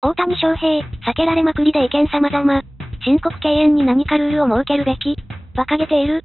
大谷翔平、避けられまくりで意見様々。申告敬遠に何かルールを設けるべき。馬鹿げている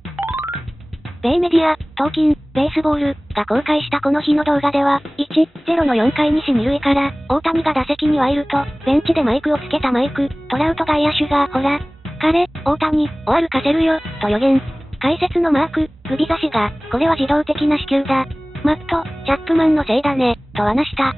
米メディア、トーキン、ベースボールが公開したこの日の動画では、1、0の4回西二塁から、大谷が打席にはいると、ベンチでマイクをつけたマイク、トラウト外野手が、ほら、彼、大谷、終わるかせるよ、と予言。解説のマーク、首差しが、これは自動的な支給だ。マット、チャップマンのせいだね、と話した。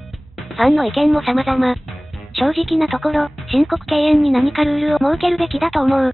ファンの意見も様々。正直なところ、申告敬遠に何かルールを設けるべきだと思う。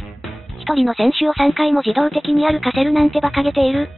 一人の選手を3回も自動的に歩かせるなんて馬鹿げている。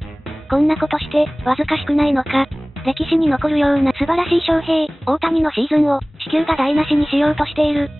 こんなことして、恥ずかしくないのか。歴史に残るような素晴らしい翔平、大谷のシーズンを、地球が台無しにしようとしている。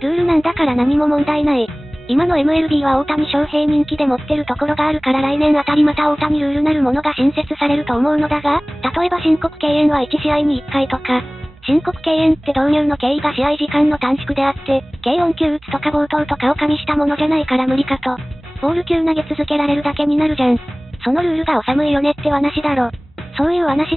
ルールなんだから何も問題ない。今の MLB は大谷翔平人気で持ってるところがあるから来年あたりまた大谷ルールなるものが新設されると思うのだが、例えば申告敬遠は1試合に1回とか、申告敬遠って導入の経緯が試合時間の短縮であって、軽音球打つとか冒頭とかを加味したものじゃないから無理かと。ボール球投げ続けられるだけになるじゃん。そのルールがお寒いよねって話だろ。そういう話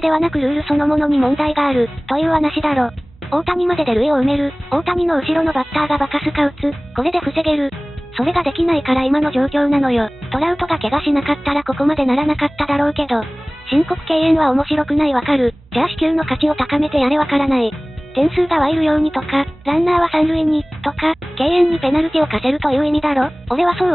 ではなくルールそのものに問題がある、という話だろ。大谷までで塁を埋める、大谷の後ろのバッターがバカスカ打つ、これで防げる。それができないから今の状況なのよ。トラウトが怪我しなかったらここまでならなかっただろうけど。申告敬遠は面白くないわかる。じゃあ支給の価値を高めてやれわからない。点数が湧いるようにとか、ランナーは三塁に、とか、敬遠にペナルティを課せるという意味だろ俺はそう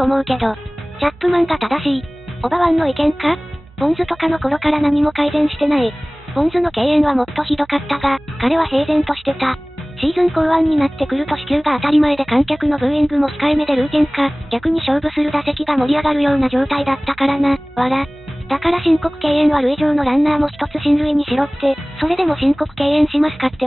思うけど。チャップマンが正しい。オバワンの意見か？ボンズとかの頃から何も改善してない。ボンズの敬遠はもっとひどかったが、彼は平然としてた。シーズン後半になってくると支給が当たり前で観客のブーイングも控えめでルーティンか、逆に勝負する打席が盛り上がるような状態だったからな、わら。だから申告敬遠は塁上のランナーも一つ進塁にしろって、それでも申告敬遠しますかって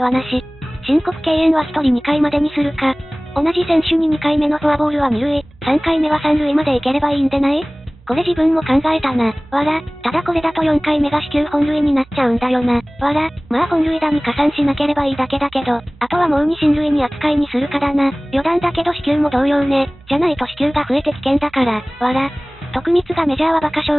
話。申告敬遠は1人2回までにするか。同じ選手に2回目のフォアボールは2塁、3回目は3塁まで行ければいいんでない？これ自分も考えたな。わら、ただこれだと4回目が死球本塁になっちゃうんだよな。わら、まあ本塁打に加算しなければいいだけだけど、あとはもう2進塁に扱いにするかだな。余談だけど死球も同様ね。じゃないと死球が増えて危険だから、わら。徳光がメジャーはバカ正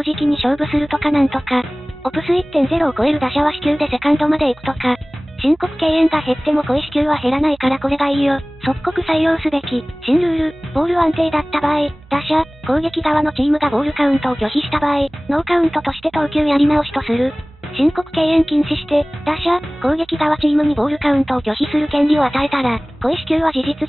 直に勝負するとかなんとか。オプス1.0を超える打者は死球でセカンドまで行くとか。申告敬遠が減っても小石球は減らないからこれがいいよ。即刻採用すべき。新ルール、ボール安定だった場合、打者、攻撃側のチームがボールカウントを拒否した場合、ノーカウントとして投球やり直しとする。申告敬遠禁止して、打者、攻撃側チームにボールカウントを拒否する権利を与えたら、小石球は事実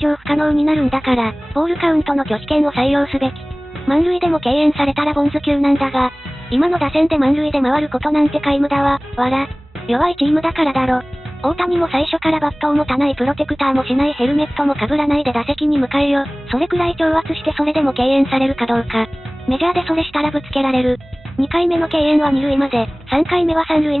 上不可能になるんだから、ボールカウントの拒否権を採用すべき。満塁でも敬遠されたらボンズ級なんだが、今の打線で満塁で回ることなんて皆無だわ、わら。弱いチームだからだろ。大谷も最初からバットを持たないプロテクターもしないヘルメットも被らないで打席に向かえよ。それくらい挑発してそれでも敬遠されるかどうか。メジャーでそれしたらぶつけられる。2回目の敬遠は2塁まで、3回目は3塁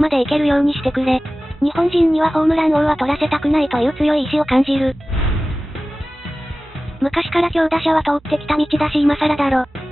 まで行けるようにしてくれ。日本人にはホームラン王は取らせたくないという強い意志を感じる。昔から強打者は通ってきた道だし今更だろ。